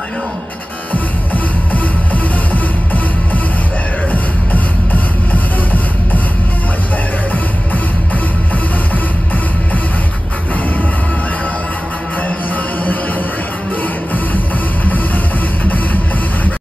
I know.